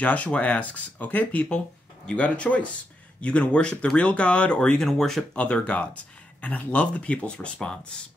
Joshua asks, Okay, people, you got a choice. You going to worship the real God or are you going to worship other gods? And I love the people's response.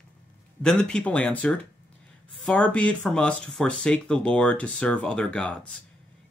Then the people answered, Far be it from us to forsake the Lord to serve other gods.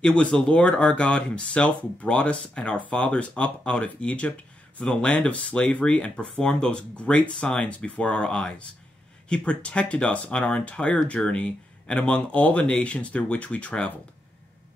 It was the Lord our God himself who brought us and our fathers up out of Egypt from the land of slavery and performed those great signs before our eyes. He protected us on our entire journey and among all the nations through which we traveled.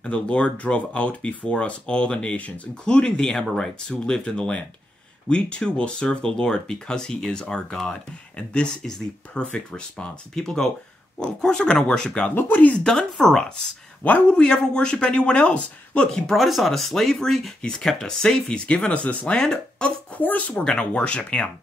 And the Lord drove out before us all the nations, including the Amorites who lived in the land. We too will serve the Lord because he is our God. And this is the perfect response. The people go, Well, of course we're going to worship God. Look what he's done for us. Why would we ever worship anyone else? Look, he brought us out of slavery. He's kept us safe. He's given us this land. Of course we're going to worship him.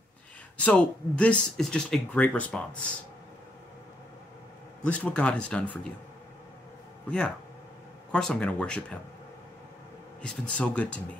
So this is just a great response. List what God has done for you. Well, yeah, of course I'm going to worship him. He's been so good to me.